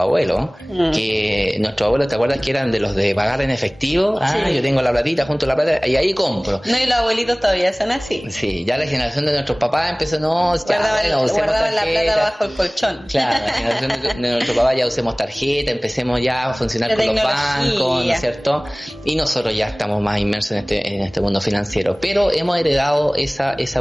abuelos, Mm. que nuestros abuelos, ¿te acuerdas que eran de los de pagar en efectivo? Ah, Sí. yo tengo la platita, junto a la plata, y ahí compro. No, y los abuelitos todavía son así. Sí, ya la generación de nuestros papás empezó, no, ya, Guardaban, bueno, guardaban la plata bajo el colchón. Claro, la generación de, de nuestro papá ya usemos tarjeta, empecemos ya a funcionar La con los bancos, ¿no es cierto? Y nosotros ya estamos más inmersos en este, en este mundo financiero. Pero hemos heredado esa, esa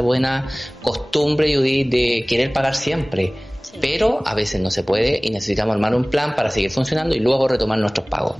buena costumbre, Judith, de querer pagar siempre. Pero a veces no se puede y necesitamos armar un plan para seguir funcionando y luego retomar nuestros pagos.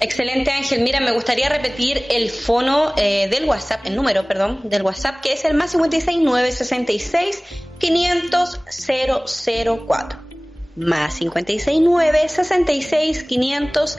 Excelente Ángel, mira, me gustaría repetir el fono eh, del WhatsApp, el número, perdón, del WhatsApp, que es el más 56 966 500 004. Más 56 966 500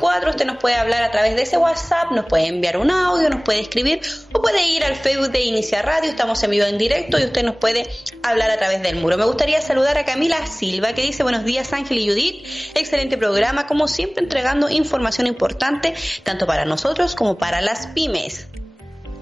004. Usted nos puede hablar a través de ese WhatsApp, nos puede enviar un audio, nos puede escribir o puede ir al Facebook de Inicia Radio. Estamos en vivo en directo y usted nos puede hablar a través del muro. Me gustaría saludar a Camila Silva que dice buenos días Ángel y Judith. Excelente programa, como siempre entregando información importante tanto para nosotros como para las pymes.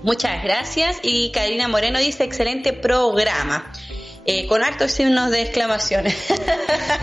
Muchas gracias. Y Karina Moreno dice excelente programa. Eh, con hartos signos de exclamación.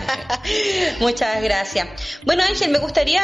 Muchas gracias. Bueno, Ángel, me gustaría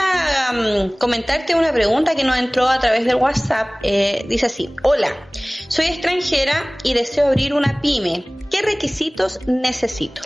mm, comentarte una pregunta que nos entró a través del WhatsApp. Eh, dice así, hola, soy extranjera y deseo abrir una pyme. ¿Qué requisitos necesito?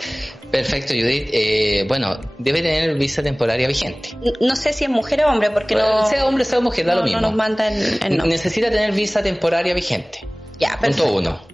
Perfecto, Judith. Eh, bueno, debe tener visa temporaria vigente. No sé si es mujer o hombre, porque no... sea hombre, sea mujer, da no, lo mismo. no nos manda el, nombre. Necesita tener visa temporaria vigente. Ya, Punto perfecto. uno.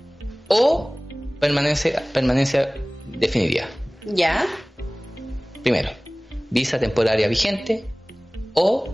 Permanencia definitiva. Ya, Primero, visa temporaria vigente o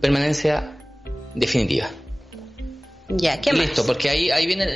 permanencia definitiva. ya, ¿qué más? Listo, porque ahí, ahí viene,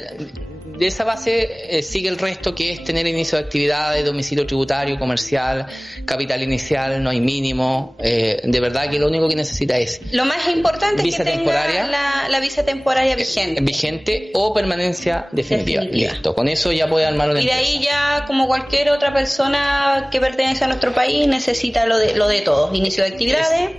de esa base eh, sigue el resto que es tener inicio de actividades, domicilio tributario, comercial, capital inicial, no hay mínimo. eh, de verdad que lo único que necesita es Lo más importante Visa es que temporaria. tenga la, la visa temporaria vigente. vigente o permanencia definitiva. Definitiva. Listo, con eso ya puede armar una Y de empresa. ahí ya, como cualquier otra persona que pertenece a nuestro país, necesita lo de, lo de todos. Inicio de actividades,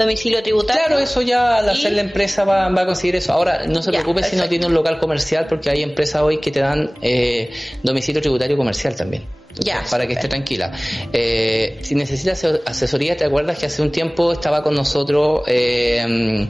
domicilio tributario. Claro, eso ya al Y- hacer la empresa va, va a conseguir eso. Ahora, no se Ya, preocupe si no tiene un local comercial, porque hay empresas hoy que te dan eh, domicilio tributario comercial también. Ya, para que esté tranquila. Eh, si necesitas ase- asesoría, ¿te acuerdas que hace un tiempo estaba con nosotros eh,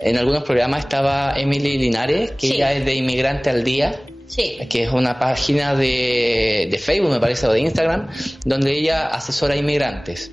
en algunos programas? Estaba Emily Linares, que Sí. ella es de Inmigrante al Día Sí, que es una página de, de Facebook, me parece, o de Instagram, donde ella asesora a inmigrantes.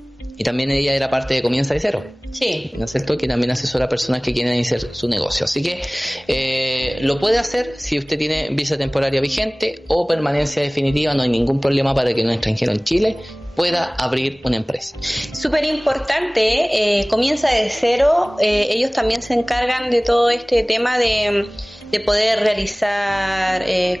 Y también ella era parte de Comienza de Cero. sí. ¿no es cierto? Que también asesora a personas que quieren iniciar su negocio. Así que eh, lo puede hacer si usted tiene visa temporaria vigente o permanencia definitiva, no hay ningún problema para que un extranjero en Chile pueda abrir una empresa. Súper importante, eh, comienza de cero. eh, ellos también se encargan de todo este tema de, de poder realizar, eh,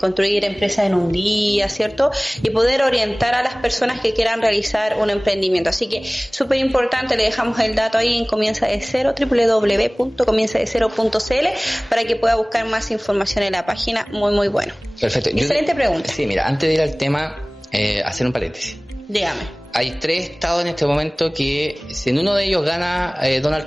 construir empresas en un día, ¿cierto? Y poder orientar a las personas que quieran realizar un emprendimiento. Así que súper importante, le dejamos el dato ahí en comienza de cero, www.comienzadecero.cl para que pueda buscar más información en la página. Muy, muy bueno. Perfecto. Yo- Excelente pregunta. Sí, mira, antes de ir al tema, eh, hacer un paréntesis. Dígame. Hay tres estados en este momento que si en uno de ellos gana eh, Donald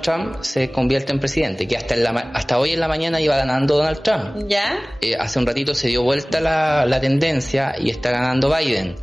Trump, se convierte en presidente, que hasta, en la hasta hoy en la mañana iba ganando Donald Trump. ¿Ya? Eh, hace un ratito se dio vuelta la, la tendencia y está ganando Biden.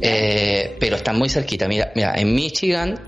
Eh, pero está muy cerquita. Mira, mira en Michigan,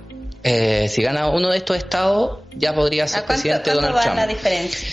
eh, si gana uno de estos estados, ya podría ¿A ser cuánto, presidente cuánto Donald va Trump. la diferencia?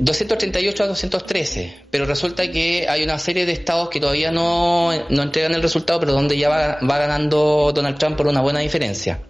238 a 213, pero resulta que hay una serie de estados que todavía no, no entregan el resultado, pero donde ya va, va ganando Donald Trump por una buena diferencia.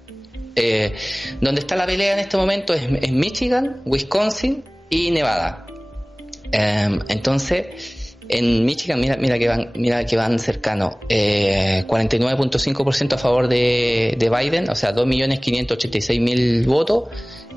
Eh, donde está la pelea en este momento es, es Michigan, Wisconsin y Nevada. Eh, entonces, en Michigan, mira, mira que van, mira que van cercanos, eh, 49.5% a favor de, de Biden, o sea, 2.586.000 votos,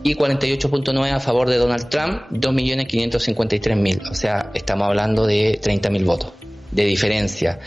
y 48.9 a favor de Donald Trump, 2.553.000, o sea, estamos hablando de 30.000 votos de diferencia.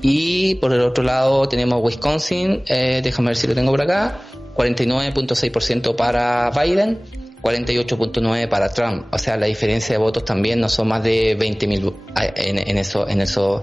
Y por el otro lado tenemos Wisconsin, eh, déjame ver si lo tengo por acá, 49.6% para Biden, 48.9 para Trump. O sea, la diferencia de votos también no son más de 20.000 en, en eso, en eso,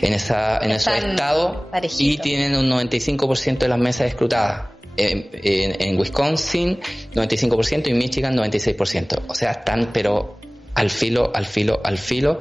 en esa, en esos estados y tienen un 95% de las mesas escrutadas. En, Wisconsin 95% y Michigan 96%. O sea, están pero al filo, al filo, al filo.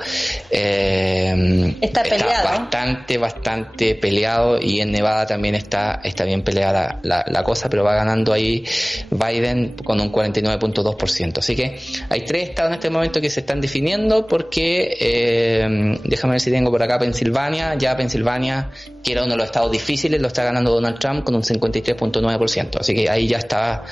Eh, Está peleado. bastante, bastante peleado y en Nevada también está, está bien peleada la, la cosa, pero va ganando ahí Biden con un 49.2%. Así que hay tres estados en este momento que se están definiendo porque, eh, déjame ver si tengo por acá Pensilvania, ya Pensilvania, que era uno de los estados difíciles, lo está ganando Donald Trump con un 53.9%. Así que ahí ya está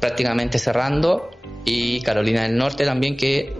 prácticamente cerrando y Carolina del Norte también que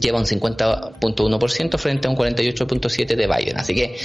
lleva un 50.1% frente a un 48.7% de Biden. Así que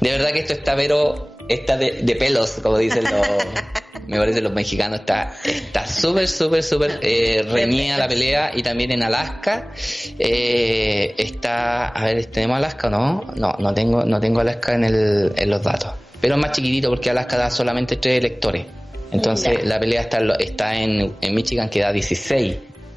de verdad que esto está pero está de, de pelos, como dicen los me parece los mexicanos está está súper súper súper eh, reñida la pelea y también en Alaska eh, está a ver tenemos Alaska o no no no tengo no tengo Alaska en el en los datos. Pero es más chiquitito porque Alaska da solamente tres electores. Entonces Ya. la pelea está está en, en Michigan que da 16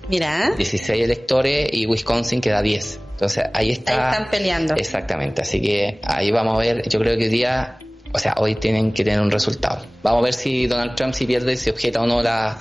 Mira, 16 electores y Wisconsin que da 10. Entonces ahí está. Ahí están peleando. Exactamente, así que ahí vamos a ver. Yo creo que hoy día, o sea, hoy tienen que tener un resultado. Vamos a ver si Donald Trump, si pierde, si objeta o no la-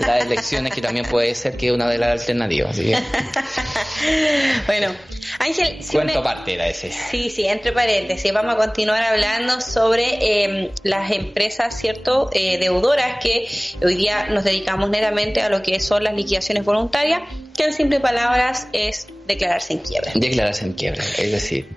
las elecciones, que también puede ser que es una de las alternativas. Que, bueno, Ángel, si cuento una- aparte era ese. Sí, sí, entre paréntesis, vamos a continuar hablando sobre eh, las empresas, ¿cierto?, eh, deudoras que hoy día nos dedicamos netamente a lo que son las liquidaciones voluntarias, que en simples palabras es declararse en quiebra. Declararse en quiebra, es decir,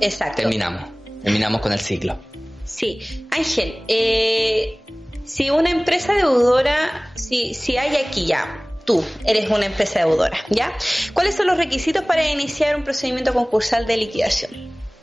Exacto. terminamos. Terminamos con el ciclo. Sí, Ángel, eh, si una empresa deudora, si, si hay aquí ya, tú eres una empresa deudora, ¿ya? ¿Cuáles son los requisitos para iniciar un procedimiento concursal de liquidación?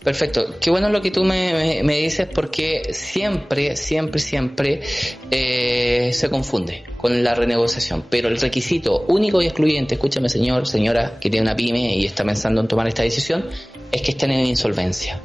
Perfecto, qué bueno lo que tú me, me- dices porque siempre, siempre, siempre eh, se confunde con la renegociación, pero el requisito único y excluyente, escúchame señor, señora que tiene una pyme y está pensando en tomar esta decisión, es que estén en insolvencia.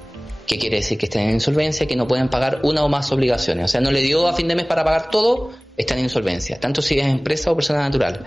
¿Qué quiere decir? Que estén en insolvencia, que no pueden pagar una o más obligaciones. O sea, no le dio a fin de mes para pagar todo, están en insolvencia, tanto si es empresa o persona natural.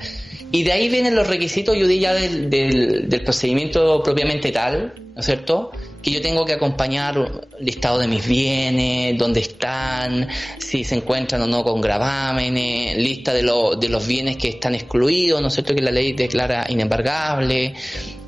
Y de ahí vienen los requisitos, yo diría, del, del procedimiento propiamente tal, ¿no es cierto? Que yo tengo que acompañar listado de mis bienes, dónde están, si se encuentran o no con gravámenes, lista de, lo- de los bienes que están excluidos, ¿no es cierto? Que la ley declara inembargable,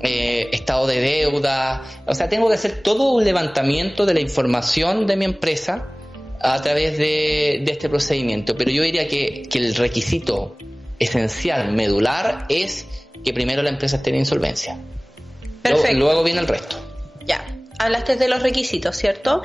eh, estado de deuda. O sea, tengo que hacer todo un levantamiento de la información de mi empresa a través de, de este procedimiento. Pero yo diría que, que el requisito esencial, medular, es que primero la empresa esté en insolvencia. Luego- Perfecto. luego viene el resto. Ya, hablaste de los requisitos, ¿cierto?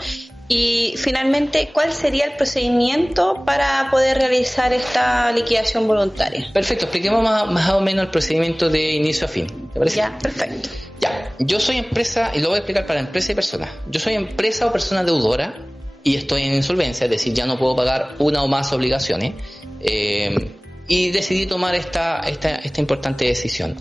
Y finalmente, ¿cuál sería el procedimiento para poder realizar esta liquidación voluntaria? Perfecto, expliquemos más, más o menos el procedimiento de inicio a fin. ¿Te parece? Ya, perfecto. Ya, yo soy empresa, y lo voy a explicar para empresa y persona. Yo soy empresa o persona deudora y estoy en insolvencia, es decir, ya no puedo pagar una o más obligaciones. eh, y decidí tomar esta, esta, esta importante decisión.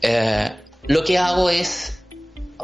Eh, lo que hago es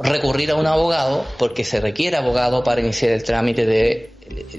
recurrir a un abogado, porque se requiere abogado para iniciar el trámite de,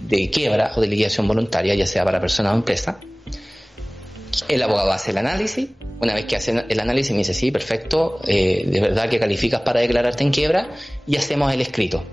de quiebra o de liquidación voluntaria, ya sea para persona o empresa. El abogado hace el análisis. Una vez que hace el análisis me dice, sí, perfecto, eh, de verdad que calificas para declararte en quiebra y hacemos el escrito.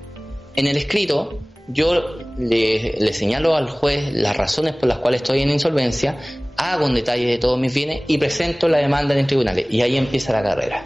En el escrito yo le, le señalo al juez las razones por las cuales estoy en insolvencia, hago un detalle de todos mis bienes y presento la demanda en tribunales. Y ahí empieza la carrera,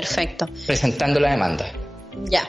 Perfecto. presentando la demanda. Ya.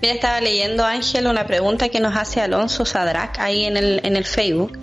Mira, estaba leyendo, Ángel, una pregunta que nos hace Alonso Sadrak ahí en el, en el Facebook.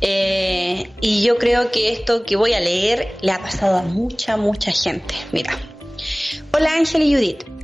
Eh, y yo creo que esto que voy a leer le ha pasado a mucha, mucha gente. Mira. Hola Ángel y Judith.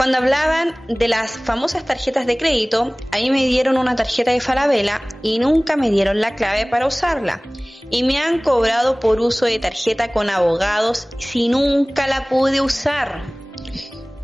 Cuando hablaban de las famosas tarjetas de crédito, a mí me dieron una tarjeta de Falabella y nunca me dieron la clave para usarla. Y me han cobrado por uso de tarjeta con abogados si nunca la pude usar.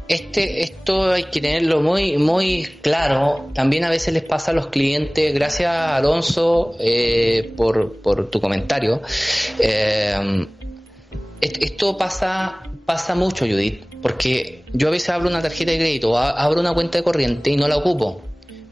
Este, esto hay que tenerlo muy, muy claro. También a veces les pasa a los clientes, gracias Alonso eh, por, tu comentario. Eh, est- esto pasa, pasa mucho, Judith, porque yo a veces abro una tarjeta de crédito, abro una cuenta de corriente y no la ocupo.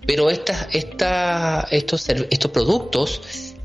Pero estas, esta, estos, estos productos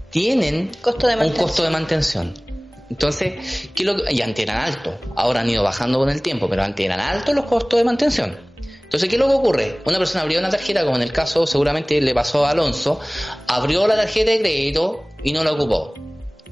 tienen Costo de un costo de mantención. Entonces, ¿qué es lo y antes eran altos, ahora han ido bajando con el tiempo, pero antes eran altos los costos de mantención. Entonces, ¿qué es lo que ocurre? Una persona abrió una tarjeta, como en el caso seguramente le pasó a Alonso, abrió la tarjeta de crédito y no la ocupó.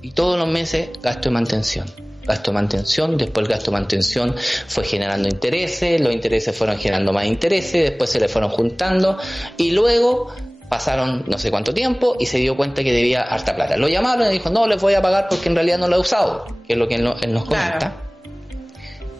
Y todos los meses gasto de mantención. Gasto de mantención, después el gasto de mantención fue generando intereses, los intereses fueron generando más intereses, después se le fueron juntando y luego pasaron no sé cuánto tiempo y se dio cuenta que debía harta plata. Lo llamaron y dijo, no, les voy a pagar porque en realidad no lo he usado, que es lo que él, no- él nos Claro. comenta.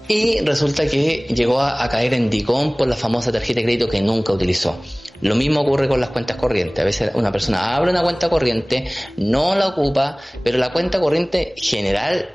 Y resulta que llegó a, a caer en Dicom por la famosa tarjeta de crédito que nunca utilizó. Lo mismo ocurre con las cuentas corrientes. A veces una persona abre una cuenta corriente, no la ocupa, pero la cuenta corriente general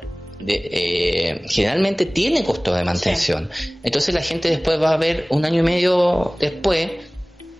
de- eh, generalmente tiene costo de mantención. Entonces la gente después va a ver un año y medio después,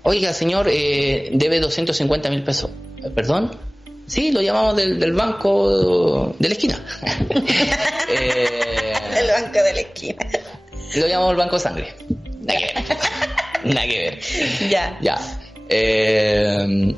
oiga señor, eh, debe 250 mil pesos. ¿Perdón? Sí, lo llamamos del, del banco de la esquina. Eh, El banco de la esquina. lo llamamos el banco de sangre. Nada que ver. Nada que ver. Ya. Ya. Eh,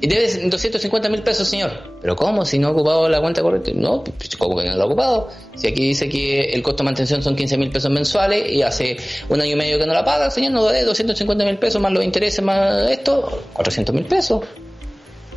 y debes 250 mil pesos, señor. ¿Pero cómo? Si no ha ocupado la cuenta corriente. No, pues, ¿cómo que no la ha ocupado? Si aquí dice que el costo de mantención son 15 mil pesos mensuales y hace un año y medio que no la paga, señor, no debe 250 mil pesos más los intereses más esto, 400 mil pesos.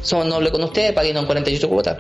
Somos nobles con usted, paguen 48 cuotas.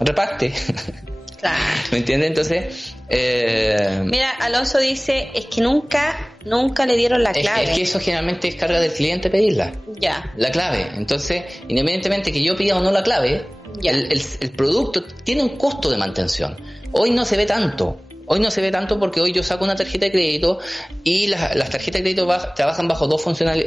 Reparte. Claro. ¿Me entiende? Entonces, eh, Mira, Alonso dice, es que nunca, nunca le dieron la es, clave. es que eso generalmente es carga del cliente pedirla. Ya. La clave. Entonces, independientemente que yo pida o no la clave, Ya. el, el- el producto tiene un costo de mantención. Hoy no se ve tanto. Hoy no se ve tanto porque hoy yo saco una tarjeta de crédito y las, las tarjetas de crédito baj- trabajan bajo dos funcional,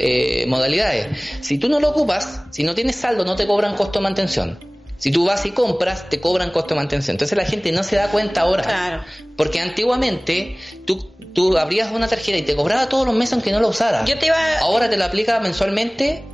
eh, modalidades. Si tú no lo ocupas, si no tienes saldo, no te cobran costo de mantención. Si tú vas y compras, te cobran costo de mantención. Entonces la gente no se da cuenta ahora. Claro. Porque antiguamente tú, tú abrías una tarjeta y te cobraba todos los meses aunque no la usaras. Yo te iba... Ahora te la aplica mensualmente,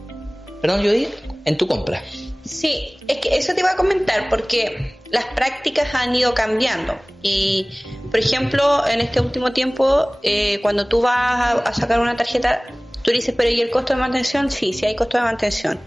perdón, Judy, en tu compra. Sí, es que eso te iba a comentar porque las prácticas han ido cambiando y, por ejemplo, en este último tiempo, eh, cuando tú vas a, a sacar una tarjeta, tú dices, pero ¿y el costo de mantención? Sí, sí hay costo de mantención,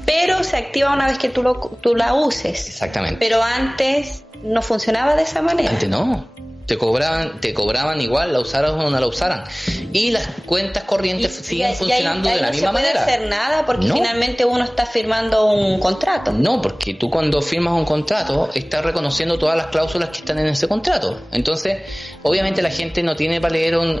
pero se activa una vez que tú, lo, tú la uses. Exactamente. Pero antes no funcionaba de esa manera. Antes no. Te cobraban, te cobraban igual, la usaran o no la usaran. Y las cuentas corrientes siguen Y- y ahí- funcionando ahí de la no misma se puede manera. hacer nada porque No. finalmente uno está firmando un contrato. No, porque tú cuando firmas un contrato estás reconociendo todas las cláusulas que están en ese contrato. Entonces, obviamente la gente no tiene para leer un,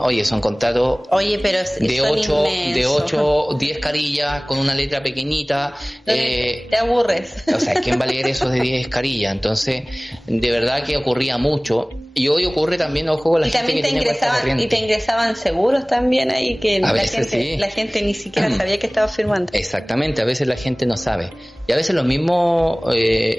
oye, son contratos Oye, pero es- de 8, de inmensos. 8, 10 carillas con una letra pequeñita. eh, te aburres. O sea, ¿quién va a leer eso de 10 carillas? Entonces, de verdad que ocurría mucho. Y hoy ocurre también, ojo, con la y gente también que te tiene cuenta ingresaban y te ingresaban seguros también ahí que A la veces gente sí. la gente ni siquiera sabía que estaba firmando Exactamente, a veces la gente no sabe. Y a veces los mismos eh,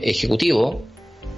ejecutivos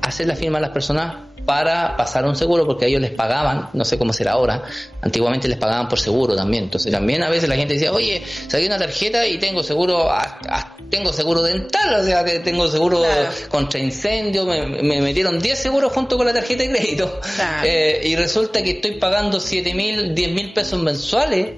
hacen la firma a las personas para pasar un seguro porque a ellos les pagaban, no sé cómo será ahora, antiguamente les pagaban por seguro también. Entonces también a veces la gente decía, oye, saqué una tarjeta y tengo seguro, ah, ah, tengo seguro dental, o sea que tengo seguro Claro. contra incendio, me, me metieron 10 seguros junto con la tarjeta de crédito. Claro. Eh, y resulta que estoy pagando 7 mil, 10 mil pesos mensuales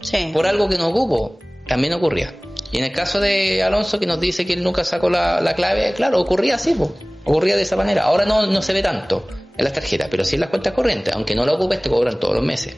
sí por algo que no ocupo. También ocurría. Y en el caso de Alonso, que nos dice que él nunca sacó la, la clave, claro, ocurría así, po. Ocurría de esa manera. Ahora no, no se ve tanto en las tarjetas, pero sí en las cuentas corrientes. Aunque no la ocupes, te cobran todos los meses.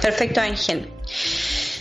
perfecto Ángel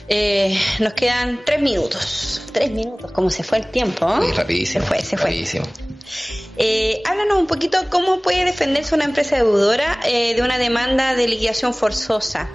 Eh, nos quedan tres minutos tres minutos como se fue el tiempo ¿eh? Y rapidísimo. se fue se fue rapidísimo. Eh, háblanos un poquito cómo puede defenderse una empresa deudora eh, de una demanda de liquidación forzosa.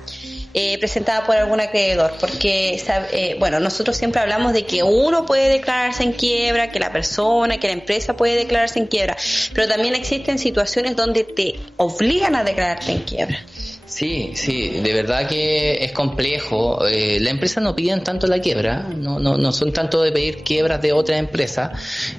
Eh, presentada por algún acreedor, porque eh, bueno, nosotros siempre hablamos de que uno puede declararse en quiebra, que la persona, que la empresa puede declararse en quiebra, pero también existen situaciones donde te obligan a declararte en quiebra. Sí, sí, de verdad que es complejo. Eh, la empresa no piden tanto la quiebra, no, no, no son tanto de pedir quiebras de otra empresa,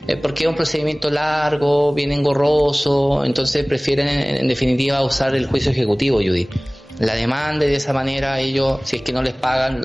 eh, porque es un procedimiento largo, bien engorroso, entonces prefieren en definitiva usar el juicio ejecutivo, Judy. La demanda y de esa manera ellos, si es que no les pagan,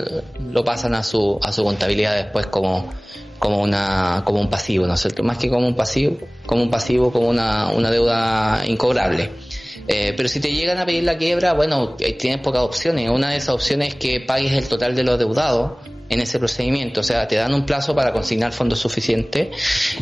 lo pasan a su, a su contabilidad después como, como una, como un pasivo, ¿no es cierto? Más que como un pasivo, como un pasivo, como una, una deuda incobrable. Eh, pero si te llegan a pedir la quiebra, bueno, eh, tienes pocas opciones. Una de esas opciones es que pagues el total de los deudados en ese procedimiento. O sea, te dan un plazo para consignar fondos suficientes.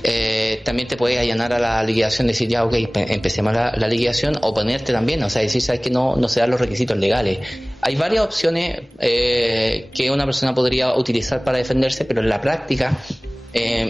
Eh, también te puedes allanar a la liquidación, decir, ya, ok, empecemos la, liquidación, o ponerte también, o sea, decir, sabes que no, no se dan los requisitos legales. Hay varias opciones que una persona podría utilizar para defenderse, pero en la práctica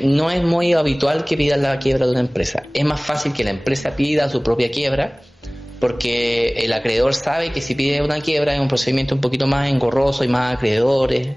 no es muy habitual que pidan la quiebra de una empresa. Es más fácil que la empresa pida su propia quiebra porque el acreedor sabe que si pide una quiebra es un procedimiento un poquito más engorroso y más acreedores.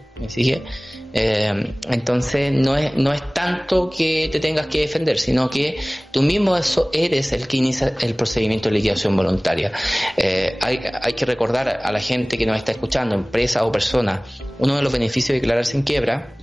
Eh, entonces no es, no es tanto que te tengas que defender, sino que tú mismo eres el que inicia el procedimiento de liquidación voluntaria. Eh, hay, hay que recordar a la gente que nos está escuchando, empresa o persona, uno de los beneficios de declararse en quiebra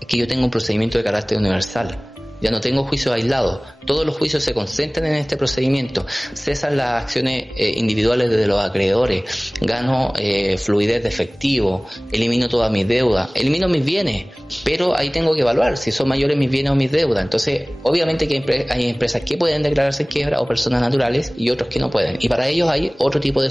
es que yo tengo un procedimiento de carácter universal ya no tengo juicios aislados. Todos los juicios se concentran en este procedimiento. Cesan las acciones eh, individuales de los acreedores. Gano eh, fluidez de efectivo. Elimino todas mis deudas. Elimino mis bienes. Pero ahí tengo que evaluar si son mayores mis bienes o mis deudas. Entonces, obviamente que hay, empresas que pueden declararse quiebra o personas naturales y otros que no pueden. Y para ellos hay otro tipo de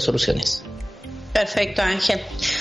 soluciones. Perfecto, Ángel.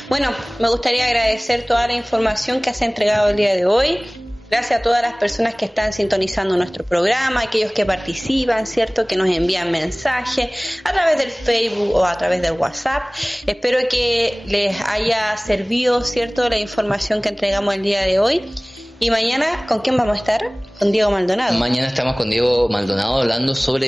Bueno, me gustaría agradecer toda la información que has entregado el día de hoy. Gracias a todas las personas que están sintonizando nuestro programa, aquellos que participan, ¿cierto? Que nos envían mensajes a través del Facebook o a través del WhatsApp. Espero que les haya servido, ¿cierto? La información que entregamos el día de hoy. ¿Y mañana con quién vamos a estar? Con Diego Maldonado. Mañana estamos con Diego Maldonado hablando sobre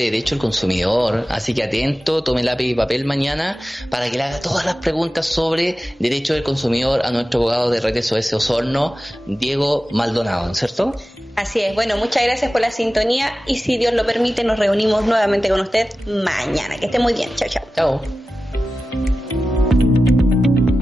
derecho al consumidor. Así que atento, tome lápiz y papel mañana para que le haga todas las preguntas sobre derecho del consumidor a nuestro abogado de Red SOS Osorno, Diego Maldonado, ¿cierto? Así es. Bueno, muchas gracias por la sintonía y si Dios lo permite nos reunimos nuevamente con usted mañana. Que esté muy bien. Chao, chao. Chao.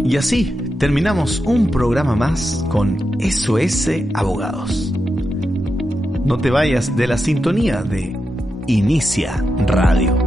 Y así terminamos un programa más con SOS Abogados. No te vayas de la sintonía de Inicia Radio.